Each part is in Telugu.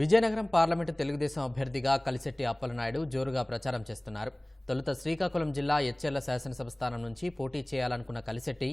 విజయనగరం పార్లమెంటు తెలుగుదేశం అభ్యర్థిగా కలిశెట్టి అప్పలనాయుడు జోరుగా ప్రచారం చేస్తున్నారు. తొలుత శ్రీకాకుళం జిల్లా ఎచ్చెర్ల శాసనసభ స్థానం నుంచి పోటీ చేయాలనుకున్న కలిశెట్టి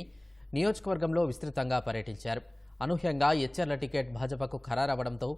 నియోజకవర్గంలో విస్తృతంగా పర్యటించారు. అనూహ్యంగా ఎచ్చెర్ల టికెట్ భాజపాకు ఖరారవడంతో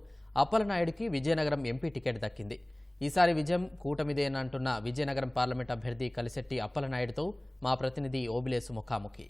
అప్పలనాయుడికి విజయనగరం ఎంపీ టికెట్ దక్కింది. ఈసారి విజయం కూటమిదేనంటున్న విజయనగరం పార్లమెంట్ అభ్యర్థి కలిశెట్టి అప్పలనాయుడుతో మా ప్రతినిధి ఓబిలేసు ముఖాముఖి.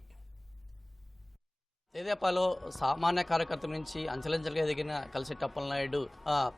తేదేపాలో సామాన్య కార్యకర్త నుంచి అంచెలంచెలుగా ఎదిగిన కలిసిట్టి అప్పలనాయుడు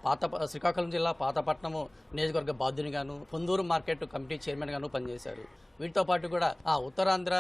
పాత శ్రీకాకుళం జిల్లా పాతపట్నము నియోజకవర్గ బాధ్యునిగాను పొందూరు మార్కెట్ కమిటీ చైర్మన్ గాను పనిచేశారు వీటితో పాటు కూడా ఆ ఉత్తరాంధ్ర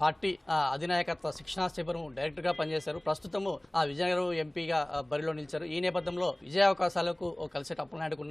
పార్టీ అధినాయకత్వ శిక్షణా శిబిరం డైరెక్టర్గా పనిచేశారు. ప్రస్తుతము ఆ విజయనగరం ఎంపీగా బరిలో నిలిచారు. ఈ నేపథ్యంలో విజయ అవకాశాలకు ఓ కలిసిట్టి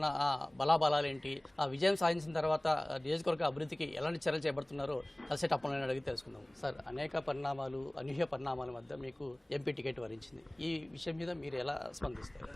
బలాబలాలు ఏంటి ఆ విజయం సాధించిన తర్వాత నియోజకవర్గ అభివృద్ధికి ఎలాంటి చర్యలు చేపడుతున్నారో కలిసిట్టి అప్పలనాయుడు అడిగి తెలుసుకుందాం. సార్ అనేక పరిణామాలు అనూహ్య పరిణామాల మధ్య మీకు ఎంపీ టికెట్ వరించింది. ఈ విషయం మీద మీరు ఎలా స్పందిస్తారు?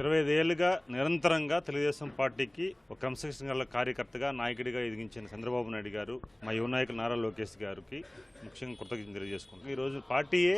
ఇరవై ఐదేళ్ళుగా నిరంతరంగా తెలుగుదేశం పార్టీకి ఒక క్రమశిక్షణ గల కార్యకర్తగా నాయకుడిగా ఎదిగించిన చంద్రబాబు నాయుడు గారు మా యువ నాయకులు నారా లోకేష్ గారికి ముఖ్యంగా కృతజ్ఞతలు తెలియజేసుకుంటున్నాను ఈరోజు పార్టీయే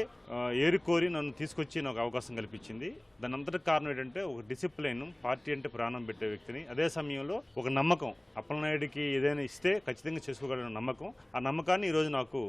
ఏరుకోరి నన్ను తీసుకొచ్చి నాకు అవకాశం కల్పించింది. దాని అంతటి కారణం ఏంటంటే ఒక డిసిప్లైన్ పార్టీ అంటే ప్రాణం పెట్టే వ్యక్తిని. అదే సమయంలో ఒక నమ్మకం అప్పలనాయుడికి ఏదైనా ఇస్తే ఖచ్చితంగా చేసుకోగలిగిన నమ్మకం. ఆ నమ్మకాన్ని ఈరోజు నాకు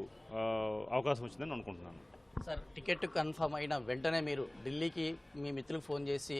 అవకాశం వచ్చిందని అనుకుంటున్నాను. సార్ టికెట్ కన్ఫర్మ్ అయిన వెంటనే మీరు ఢిల్లీకి మీ మిత్రులకు ఫోన్ చేసి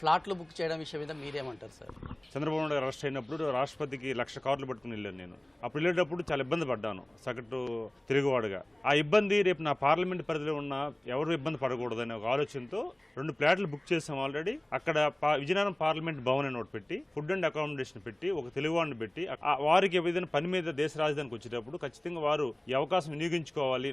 ఫ్లాట్లు బుక్ చేయడం విషయం మీద మీరేమంటారు సార్? చంద్రబాబు నాయుడు అరెస్ట్ అయినప్పుడు రాష్ట్రపతికి లక్ష కార్లు పట్టుకుని వెళ్ళాను నేను. అప్పుడు వెళ్ళేటప్పుడు చాలా ఇబ్బంది పడ్డాను సగటు తిరుగువాడుగా. ఆ ఇబ్బంది రేపు నా పార్లమెంట్ పరిధిలో ఉన్న ఎవరు ఇబ్బంది పడకూడదనే ఒక ఆలోచనతో రెండు ప్లాట్లు బుక్ చేసాం ఆల్రెడీ. అక్కడ పా- విజయనగరం పార్లమెంట్ భవన్ అని ఒకటి పెట్టి ఫుడ్ అండ్ అకామిడేషన్ పెట్టి ఒక తెలుగువాడిని పెట్టి ఆ- వారికి ఏదైనా పని మీద దేశ రాజధానికి వచ్చేటప్పుడు ఖచ్చితంగా వారు ఈ అవకాశం వినియోగించుకోవాలి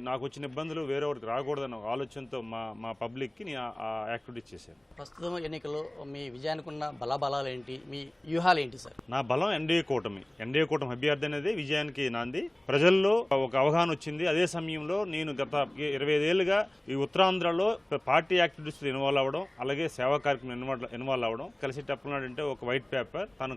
నాకు వచ్చిన ఇబ్బందులు వేరెవరికి రాకూడదనే ఒక ఆలోచనతో మా మా పబ్లిక్కి నేను ఆ- యాక్టివిటీస్ చేశాను. ప్రస్తుతం ఎన్నికల్లో మీ విజయానికి ఉన్న బలాబలాలు ఏంటి? మీ వ్యూహాలు ఏంటి సార్? నా బలం ఎన్డీఏ కూటమి. ఎన్డీఏ కూటమి అభ్యర్థి అనేది విజయానికి నాంది. ప్రజల్లో ఒక అవగాహన వచ్చింది. అదే సమయంలో నేను గత ఇరవై ఐదేళ్ళుగా ఈ ఉత్తరాంధ్రలో పార్టీ యాక్టివిటీస్లో ఇన్వాల్వ్ అవ్వడం అలాగే సేవా కార్యక్రమం ఇన్వాల్వ్ ఇన్వాల్వ్ అవ్వడం. కలిసి చెప్పనాడు అంటే ఒక వైట్ పేపర్. తను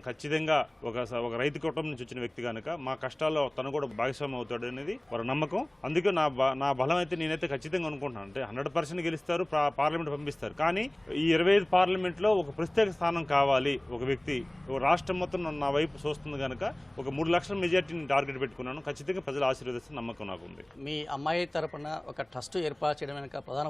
ఖచ్చితంగా ఒక స- ఒక రైతు కుటుంబం నుంచి వచ్చిన వ్యక్తి కనుక మా కష్టాల్లో తను కూడా భాగస్వామి అవుతాడు అనేది వారి నమ్మకం. అందుకే నా బ- నా బలం అయితే నేనైతే ఖచ్చితంగా అనుకుంటున్నాను. అంటే హండ్రెడ్ పర్సెంట్ గెలుస్తారు పా- పార్లమెంట్ పంపిస్తారు. కానీ ఈ ఇరవై ఐదు పార్లమెంట్లో ఒక ప్రత్యేక స్థానం కావాలి ఒక వ్యక్తి. రాష్ట్రం మొత్తం నా వైపు చూస్తుంది కనుక ఒక మూడు లక్షల మెజార్టీని టార్గెట్ పెట్టుకున్నాను. ఖచ్చితంగా ప్రజలు ఆశీర్వదిస్తే నమ్మకం నాకు ఉంది. మీ అమ్మాయి తరపున ఒక ట్రస్ట్ ఏర్పాటు చేయడం వెనుక ప్రధాన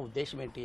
ఉద్దేశం ఏంటి?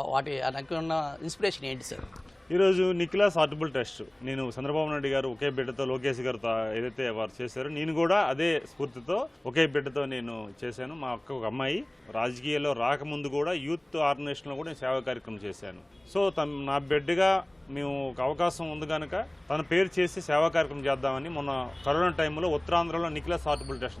వాటి ఉన్న ఇన్స్పిరేషన్ ఏంటి సార్? ఈరోజు నిఖిలాస్ ఆర్టిబుల్ టెస్ట్ నేను చంద్రబాబు నాయుడు గారు ఒకే బిడ్డతో లోకేష్ గారితో ఏదైతే వారు చేశారో నేను కూడా అదే స్ఫూర్తితో ఒకే బిడ్డతో నేను చేశాను. మా అక్క ఒక అమ్మాయి. రాజకీయాల్లో రాకముందు కూడా యూత్ ఆర్గనైజేషన్లో కూడా నేను సేవా కార్యక్రమం చేశాను. సో తన నా బిడ్డగా మేము ఒక అవకాశం ఉంది కనుక తన పేరు చేసి సేవా కార్యక్రమం చేద్దామని మొన్న కరోనా టైంలో ఉత్తరాంధ్రలో నిఖిలాస్ హార్టబుల్ టెస్ట్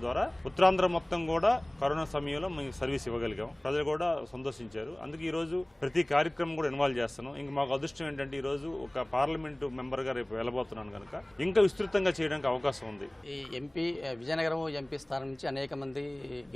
ద్వారా ఉత్తరాంధ్ర మొత్తం కూడా కరోనా సమయంలో మేము సర్వీస్ ఇవ్వగలిగాం. ప్రజలు కూడా సంతోషించారు. అందుకే ఈరోజు ప్రతి కార్యక్రమం కూడా ఇన్వాల్వ్ చేస్తున్నాం. ఇంకా మాకు అదృష్టం ఏంటంటే ఈరోజు ఒక పార్లమెంటు మెంబర్గా రేపు వెళ్ళబోతున్నాను కనుక ఇంకా విస్తృతంగా చేయడానికి అవకాశం ఉంది. ఈ ఎంపీ విజయనగరం ఎంపీ స్థానం నుంచి అనేక మంది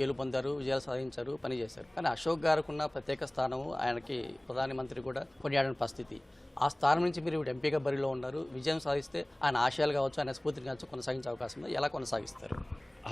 గెలుపొందారు విజయాలు సాధించారు పనిచేశారు. కానీ అశోక్ గారికి ఉన్న ప్రత్యేక స్థానం ఆయనకి ప్రధానమంత్రి కూడా కొనియాడిన పరిస్థితి. ఆ స్థానం నుంచి మీరు ఇప్పుడు ఎంపీగా బరిలో ఉన్నారు. విజయం సాధిస్తే ఆయన ఆశయాలు కావచ్చు ఆయన స్ఫూర్తిని కావచ్చు కొనసాగించే అవకాశం ఉంది? ఎలా కొనసాగిస్తారు?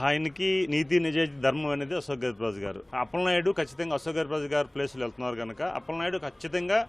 ఆయనకి నీతి నిజాయితీ ధర్మం అనేది అశోక్ గజరాజు గారు. అప్పలనాయుడు ఖచ్చితంగా అశోక్ గజరాజు గారు ప్లేస్లో వెళ్తున్నారు కనుక అప్పలనాయుడు ఖచ్చితంగా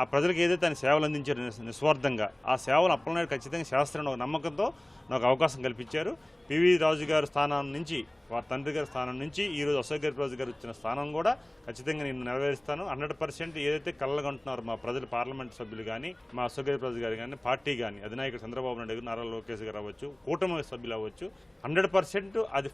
ఆ ప్రజలకు ఏదైతే ఆయన సేవలు అందించారు నిస్వార్థంగా ఆ సేవలు అప్పలనాయుడు ఖచ్చితంగా శాస్త్రం ఒక నమ్మకంతో నాకు అవకాశం కల్పించారు. పివి రాజు గారి స్థానం నుంచి వారి తండ్రి గారి స్థానం నుంచి ఈరోజు అశోక్ గజరాజు గారు ఇచ్చిన స్థానం కూడా ఖచ్చితంగా నేను నెరవేరుస్తాను. హండ్రెడ్ పర్సెంట్ ఏదైతే కళ్ళగంటున్నారు మా ప్రజలు పార్లమెంట్ సభ్యులు కానీ మా అశోక్ గజరాజు గారు కానీ పార్టీ కానీ అధినాయకుడు చంద్రబాబు నాయుడు గారు నారా లోకేష్ గారు అవ్వచ్చు కూటమి సభ్యులు అవ్వచ్చు హండ్రెడ్ పర్సెంట్ అది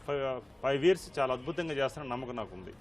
ఫైవ్ ఇయర్స్ చాలా అద్భుతంగా చేస్తానని నమ్మకం నాకు ఉంది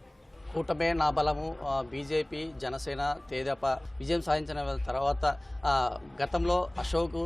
కూటమే నా బలము బీజేపీ జనసేన తేదప విజయం సాధించిన తర్వాత గతంలో అశోక్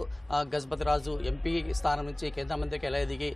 గజపతిరాజు గజపతి రాజు ఎంపీ స్థానం నుంచి కేంద్ర మంత్రికి ఎలా ఎదిగి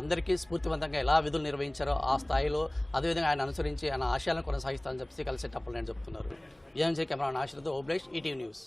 అందరికీ స్ఫూర్తివంతంగా ఎలా విధులు నిర్వహించారో ఆ స్థాయిలో అదేవిధంగా ఆయన అనుసరించి ఆయన ఆశయాలను కొనసాగిస్తానని చెప్పేసి కలిసేటప్పుడు నేను చెప్తున్నారు. విజయం కెమెరా ఆశ్రతో ఓబ్లేష్ ఈటీవీ న్యూస్.